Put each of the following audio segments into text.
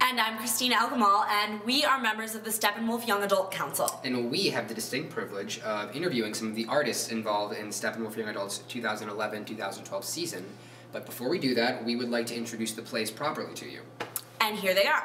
And I'm Christina Elgamal, and we are members of the Steppenwolf Young Adult Council. And we have the distinct privilege of interviewing some of the artists involved in Steppenwolf Young Adult's 2011-2012 season. But before we do that, we would like to introduce the plays properly to you. And here they are.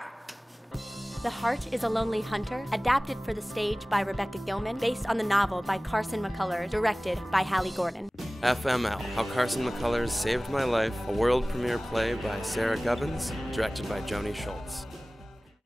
The Heart is a Lonely Hunter, adapted for the stage by Rebecca Gilman, based on the novel by Carson McCullers, directed by Hallie Gordon. FML How Carson McCullers Saved My Life, a world premiere play by Sarah Gubbins, directed by Joanie Schultz.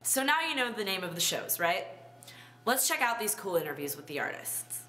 So now you know the name of the shows, right? Let's check out these cool interviews with the artists.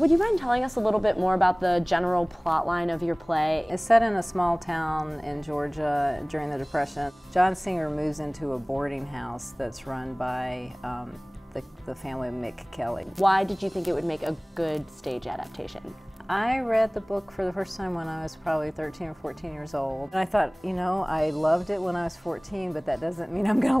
Would you mind telling us a little bit more about the general plot line of your play? It's set in a small town in Georgia during the Depression. John Singer moves into a boarding house that's run by um, the, the family of Mick Kelly. Why did you think it would make a good stage adaptation? I read the book for the first time when I was probably 13 or 14 years old. And I thought, you know, I loved it when I was 14, but that doesn't mean I'm going to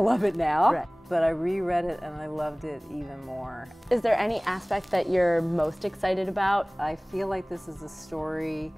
love it now. Right. But I reread it and I loved it even more. Is there any aspect that you're most excited about? I feel like this is a story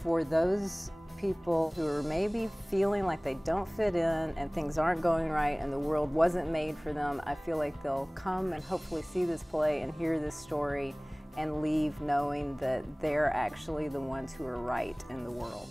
for those people who are maybe feeling like they don't fit in and things aren't going right and the world wasn't made for them. I feel like they'll come and hopefully see this play and hear this story and leave knowing that they're actually the ones who are right in the world.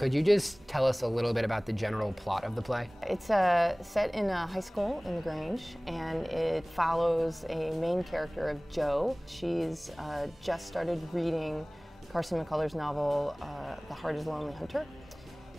Could you just tell us a little bit about the general plot of the play? It's uh, set in a high school in the Grange, and it follows a main character of Jo. She's uh, just started reading Carson McCullers' novel, uh, The Heart is a Lonely Hunter,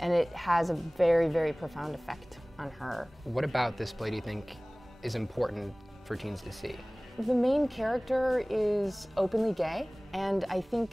and it has a very, very profound effect on her. What about this play do you think is important for teens to see? The main character is openly gay, and I think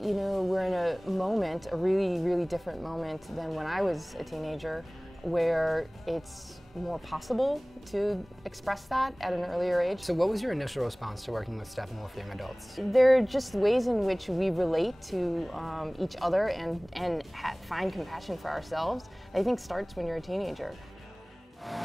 you know, we're in a moment, a really, really different moment than when I was a teenager, where it's more possible to express that at an earlier age. So what was your initial response to working with Steppenwolf Young Adults? There are just ways in which we relate to um, each other and, and find compassion for ourselves, I think starts when you're a teenager.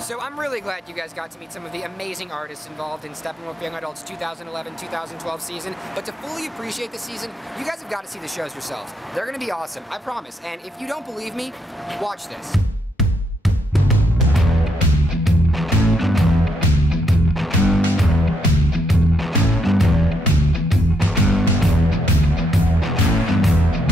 So I'm really glad you guys got to meet some of the amazing artists involved in Steppenwolf Young Adults 2011-2012 season. But to fully appreciate the season, you guys have got to see the shows yourselves. They're going to be awesome, I promise. And if you don't believe me, watch this.